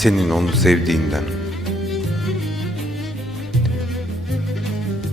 Senin onu sevdiğinden.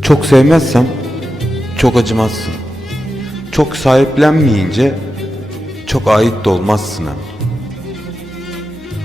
Çok sevmezsen çok acımazsın. Çok sahiplenmeyince çok ait de olmazsın hem.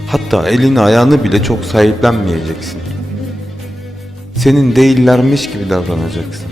Hatta elini ayağını bile çok sahiplenmeyeceksin. Senin değillermiş gibi davranacaksın.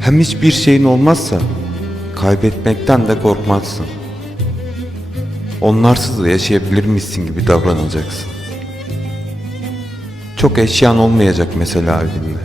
Hem hiçbir şeyin olmazsa kaybetmekten de korkmazsın. Onlarsız da yaşayabilirmişsin gibi davranacaksın. Çok eşyan olmayacak mesela evinde.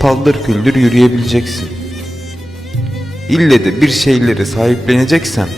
Paldır küldür yürüyebileceksin. İlle de bir şeyleri sahipleneceksen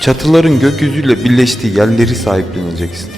çatıların gökyüzüyle birleştiği yerleri sahipleneceksin.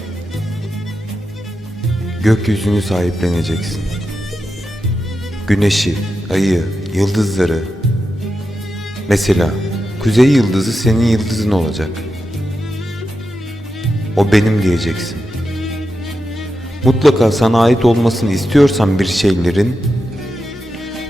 Gökyüzünü sahipleneceksin. Güneşi, ayı, yıldızları. Mesela kuzey yıldızı senin yıldızın olacak. O benim diyeceksin. Mutlaka sana ait olmasını istiyorsan bir şeylerin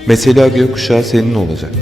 mesela gökkuşağı senin olacak.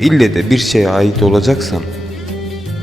İlle de bir şeye ait olacaksan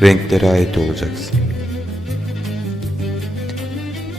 renklere ait olacaksın.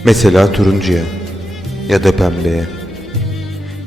Mesela turuncuya ya da pembeye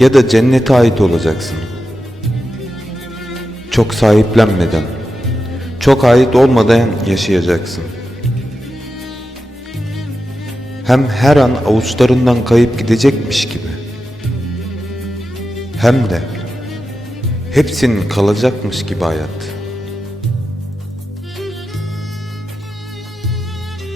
ya da cennete ait olacaksın. Çok sahiplenmeden, çok ait olmadan yaşayacaksın. Hem her an avuçlarından kayıp gidecekmiş gibi. Hem de hepsinin kalacakmış gibi hayat.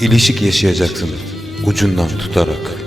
İlişik yaşayacaksın ucundan tutarak.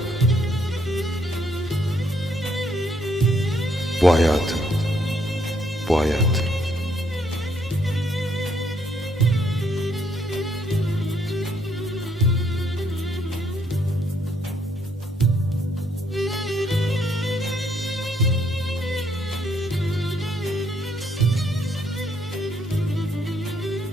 Bu hayatın, bu hayatın.